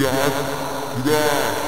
Jack Flash.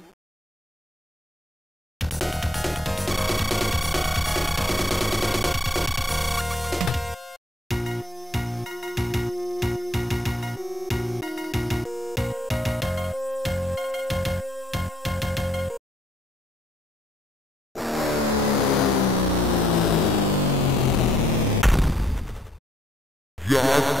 Yeah.